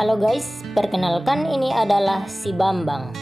Halo guys, perkenalkan ini adalah si Bambang.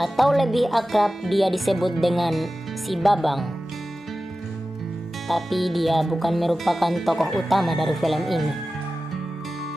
Atau lebih akrab dia disebut dengan si Babang. Tapi dia bukan merupakan tokoh utama dari film ini.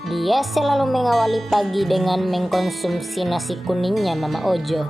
Dia selalu mengawali pagi dengan mengkonsumsi nasi kuningnya Mama Ojo.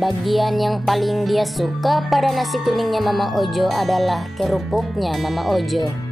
Bagian yang paling dia suka pada nasi kuningnya Mama Ojo adalah kerupuknya Mama Ojo.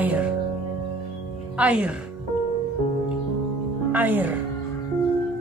Air. Air. Air.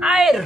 Air.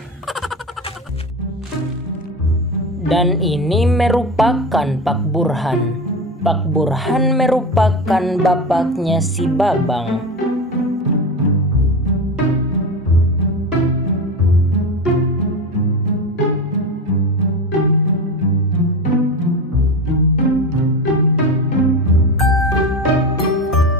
Dan ini merupakan Pak Burhan. Pak Burhan merupakan bapaknya si Babang.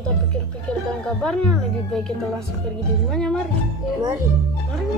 Kita pikir-pikirkan kabarnya, lebih baik kita langsung pergi di rumahnya, mari. Mari. Mari.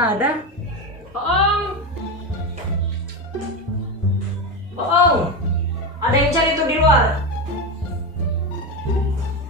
Ada. Om. Om. Ada yang cari tuh di luar.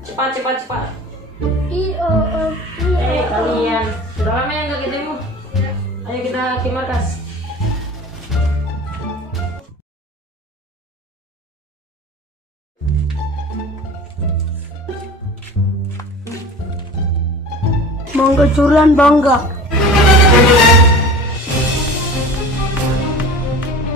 Cepat, cepat, cepat. Oh, om. Eh, kalian. Sudah lama ya nggak ketemu. Ayo kita ke markas. Mangga curian bangga. Yeah.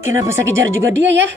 Kenapa saya kejar juga dia ya?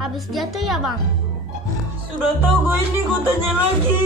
Habis jatuh ya bang? Sudah tahu gue ini gue tanya lagi.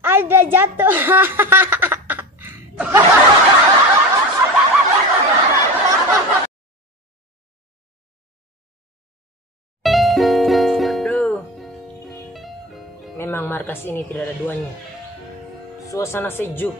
Ada jatuh. Markas ini tidak ada duanya. Suasana sejuk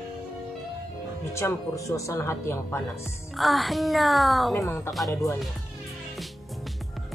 dicampur suasana hati yang panas. Ah no. Memang tak ada duanya.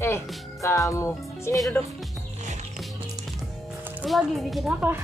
Eh, kamu sini duduk. Lu lagi bikin apa?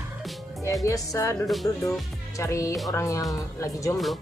Ya biasa duduk-duduk cari orang yang lagi jomblo.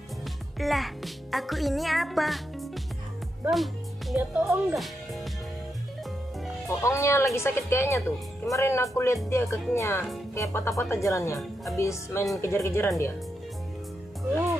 Lah, aku ini apa? Bang, lihat toong enggak? Oongnya lagi sakit kayaknya tuh. Kemarin aku lihat dia kakinya kayak patah-patah jalannya. Habis main kejar-kejaran dia. Oh,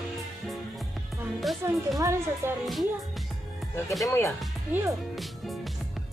pantesan kemarin saya cari dia. Gak ketemu ya? Iya.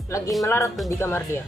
Lagi melarat tuh di kamar dia.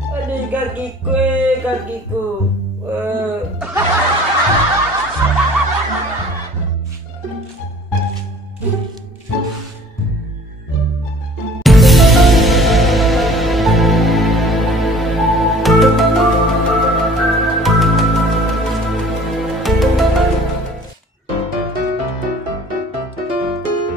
Aduh kakiku, kakiku. Eh.